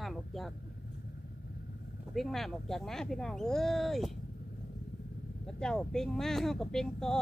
น้ำออกจากเป้งน้ำออกจากน้าพี่น้องเอ้ยพระเจ้าเป้งมาเฮากับเป้งต่อ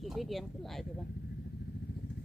ขี่ด้เดียนขึ้นหลายตัวบ้าง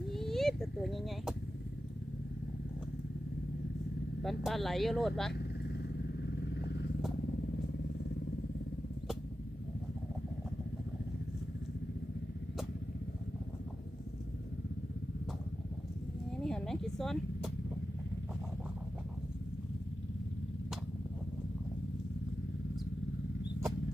นี่แต่ตัวใหญ่ๆ มันปลาไหลอยู่โลดบ้านี่เห็นไหมจิซ้อน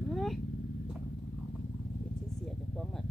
อืมเดี๋ยวสิเสียจะฟ้องอะ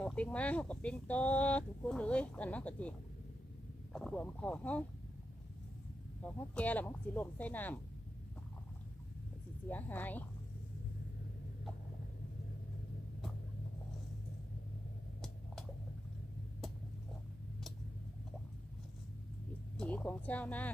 เดี๋ยวปิ้งมาเขากับปิ้งต่อทุกคนเลยตอนนั้นก็จีขวมของเขาของเขาแก่แล้วมันสิลมใส่น้ำสิเสียหายวิถีของชาวนา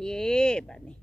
ดีแบบนี้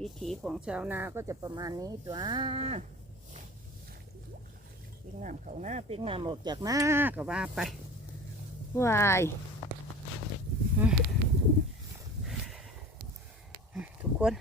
วิถีของชาวนาก็จะประมาณนี้ตัวปิ้งน้ำเขาหน้าปิ้งน้ำออกจากหน้าก็ว่าไปวายทุกคน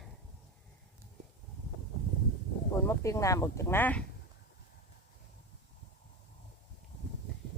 ทุกคนมาปิ้งน้ำออกจากหน้า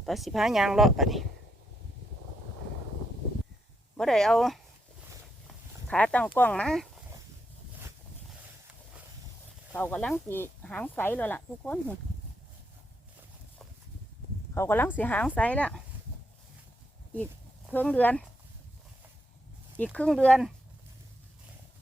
ปลาสิพายางเลาะปะนี่บ่ได้เอา ขาตั้งกล้องมาเขากำลังสีหางใสเลยล่ะ ทุกคน เขากำลังสีหางใสแล้วอีกครึ่งเดือน อีกครึ่งเดือน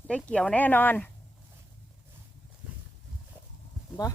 ได้เกี่ยวแน่นอนบ่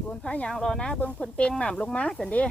โดนพายางรอนะเบิ่งเพิ่นเป่งน้ำลงมาสันดี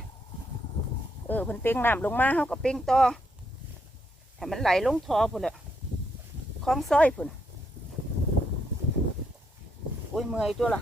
เออเพิ่นเป่งน้ำลงมาเขากับเป่งต่อให้มันไหลลงทอพุ่นแหละ ลองซอยพุ่นโอ้ยเมื่อยตัวละ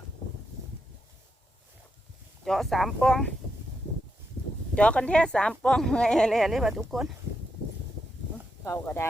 เจาะสามปองเจาะกันแท้สามปองเมื่อยเลยเลยว่ะทุกคนเข้าก็ได้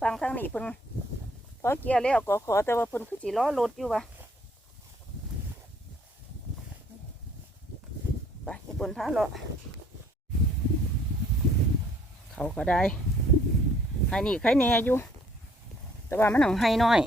ฟังทางนี้พุ่นพอเกียร์แล้วก็ขอแต่ว่าพุ่นคือจีล้อรถอยู่วะไปญี่ปุ่นพาเลาะเขาก็ได้ ให้นี่ใครแน่อยู่ แต่ว่ามันหนังให้น้อย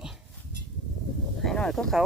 ให้น้อยก็เขา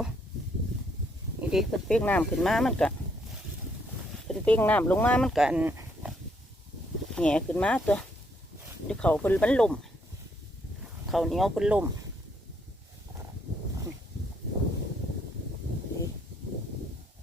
นี่ดิเป็นเปียกน้ำขึ้นมามันกะเป็นเปียกน้ำลงมามันกะแหง่ขึ้นมาตัวเดี๋ยวเขาเป็นมันลมเขาเหนียวเป็นลมนี่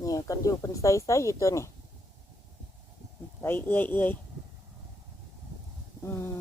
แหง่กันอยู่เป็นไซไซอยู่ตัวนี่ไหลเอื้อยเอื้อยอืม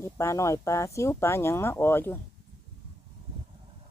นี่ปลาหน่อยปลาซิวปลาหยังมาอ่ออยู่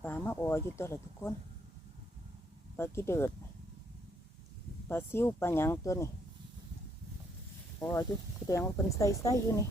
ปลามาอ่ออยู่ตัวละทุกคนปลากีเดิดปลาซิวปลาหยังตัวนี่อ่ออยู่แสดงว่าเป็นไส้ไส้อยู่นี่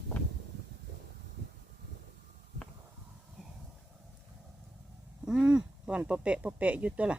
อืมบอนปะเปะปะเปะอยู่ตัวละ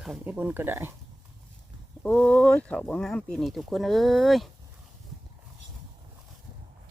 เขาไอ้บนก็ได้ โอ้ยเขาบ่งามปีนี้ทุกคนเอ้ย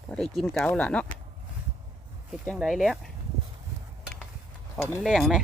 พอได้กินเกาละเนาะเห็ดจังไดแล้ว เขามันแรงไหม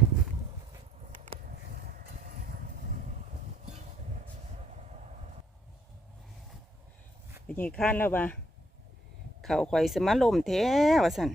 ไปยีข้านแล้วว่าเขาข่อยสมาลมแท้ว่าสัน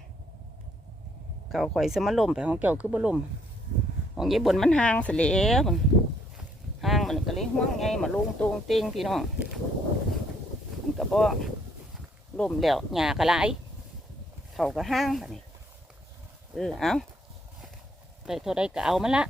เขาข่อยสมาลมไปของเจ้าคือบ่ลมของยายบนมันห่างเสยแหล้วพุ่นหางมันก็ เลยห่วงไงมาลงตรงเต็งพี่น้องมันก็บ่ลมแล้วหญ้าก็หลายเขาก็ห้างบัดนี้เออเอาได้เท่าใดก็เอามาละ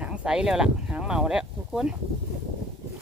หางใสแล้วล่ะหางเมาแล้วทุกคน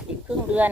อีกครึ่งเดือน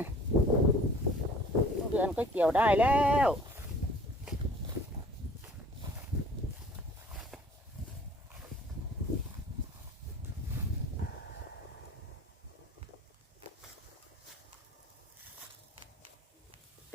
ครึ่งเดือนก็เกี่ยวได้แล้ว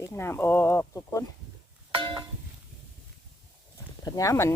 กน้ำออกทุกคนขัดน้ำมัน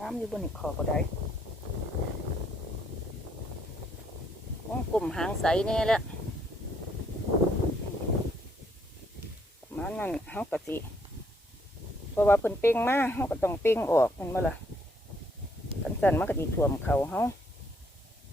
น้ำอยู่บนอีกขอบก็ได้มองกลุ่มหางใสแน่แล้วมันนั่นเขากะสิเพราะว่าเพิ่นเป้งมาเขาก็ต้องเป้งออกเห็นบ่ล่ะกันสั่นมันก็ดีถ่วมเขาเขา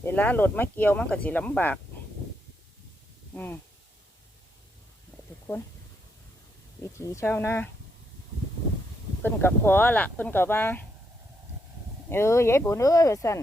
เวลารถมาเกี่ยวมันก็สิลำบาก อืม ทุกคน วิถีชาวนาเพิ่นกับขอละเพิ่นกับว่า เออยายบุญเอ้ยสั่น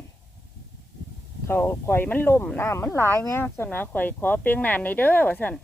เขาข่อยมันล่มน้ำมันลายแม่สั่นนะข่อยขอเป้งน้ำในเด้อว่าสั่น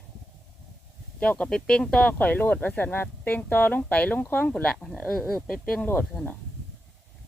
เจ้าก็ไปเป้งต่อข่อยโลดว่าสั่นว่าเป้งต่อลงไปลงคลองพุ่นละเออเออไปเป้งโลดสั่นเนาะ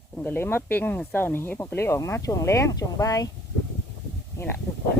เพิ่นก็เลยมาเป้งมื้อเช้านี่เพิ่นก็เลยออกมาช่วงแรงช่วงบ่ายนี่แหละทุกคน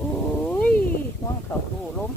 อุ้ยห่วงเขาดูล้ม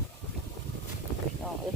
น้องเอ้ย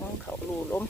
น้องเขาลูล้ม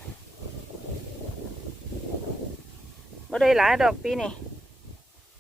บ่ ได้หลายดอกปีนี่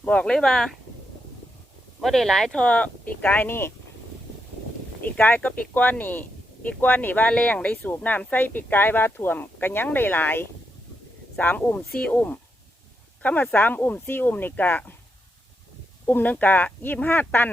บอกเลยว่าบ่ได้หลายทอปีกายนี่ ปีกายก็ปีก้อนนี่ ปีก้อนนี่ว่าแรงได้สูบน้ำใส่ปีกายว่าถ่วมกันยังได้หลายสามอุ่มสี่อุ่มเข้ามาสามอุ่มสี่อุ่มนี่กะ อุ้มหนึ่งกะยี่ห้าตัน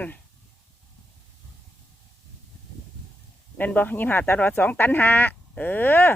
แม่นบ่ยี่ห้าตันว่าสองตันหาเออ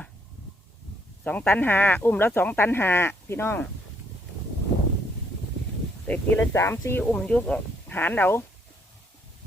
สองตันหา อุ้มแล้วสองตันหาพี่น้อง แต่กีละสามสี่อุ้มอยุกหารเดา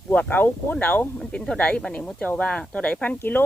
บวกเอาคูณเดามันเป็นเท่าไดบันนี้มุเจ้าว่าเท่าไดพันกิโล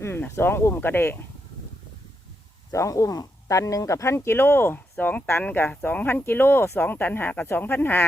อืมสองอุ้มก็ได้สองอุ้ม ตันหนึ่งกับพันกิโลสองตันกับสองพันกิโลสองตันหากับสองพันหา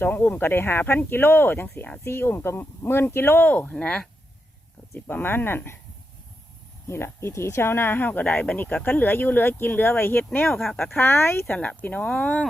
สองอุ้มก็ได้หาพันกิโลจังเสียสี่อุ้มก็หมื่นกิโลนะก็สิประมาณนั้นนี่แหละวิถีชาวนาเฮาก็ได้บันนี้ก็กันเหลืออยู่เหลือกินเหลือไว้เฮ็ดแนวค่ะก็ขายสำหรับพี่น้อง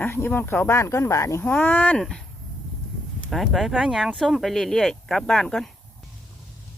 อะยี่บนเขาบ้านก้อนบานี่ฮ้อนไปไปพายางส้มไปเรื่อยๆกลับบ้านก่อน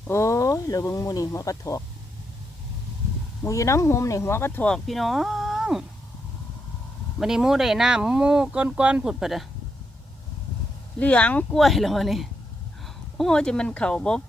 โอ้ยเหลือเบึงมูนี่หัวกระถอกมูอยู่น้ำหุมนี่หัวกระถอกพี่น้องมันนี่มูได้น้ำมูก้อนๆผุดปะเด้อเหลืองกล้วยแล้วนี่โอ้จะมันเข่าบบ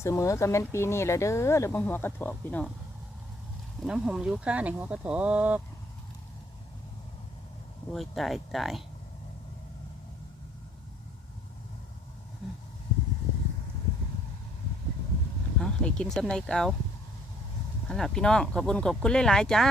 เสมอกับแม่นปีนี้แหละเด้อแล้วบางหัวกระถอกพี่น้องน้ำหุมอยู่ข้าในหัวกระถอก โอ้ยตายตายเอาได้กินสำในเก่าเอาล่ะพี่น้อง ขอบคุณขอบคุณหลาย ๆ จ้า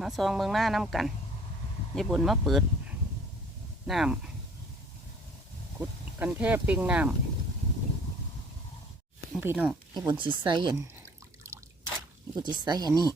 มาซองเมืองหน้าน้ำกันยายบุญมาเปิดน้ำกุดกันแทบปิงน้ำพี่น้องยายบุญสิใส่เห็นยายบุญสิใส่อันนี้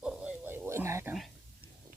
โอ้ยโอ้ยโอ้ย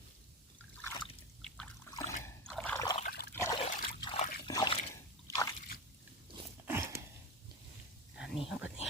ง่ายจังอันนี้เขาก็นี่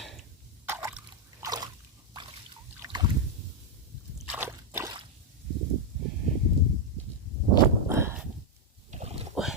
โอ้ย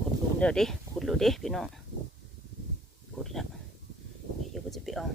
ขุดหลุมเดี๋ยวดิขุดหลุมดิพี่น้องขุดแล้วเดี๋ยวก็จะไปเอา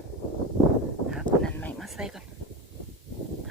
หาคนนั้นใหม่มาใส่ก่อน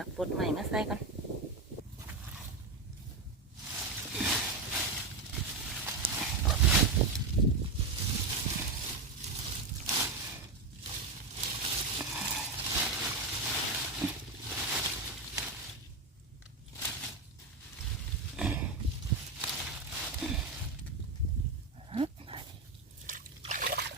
ผักบดใหม่มาใส่ก่อน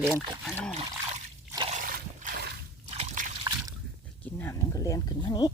เรียนกับมัน น้ำนั่นก็เลียนขึ้นมานี้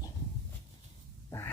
ปลา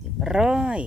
เรียบร้อย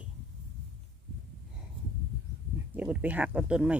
เดี๋ยวบุดไปหักเอาต้นใหม่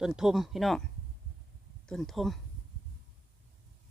ต้นทมพี่น้อง ต้นทม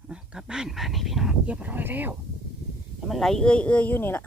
เอากลับบ้านมานี่พี่น้องเรียบร้อยแล้วให้มันไหลเอื้อยเอื้อยอยู่นี่ละ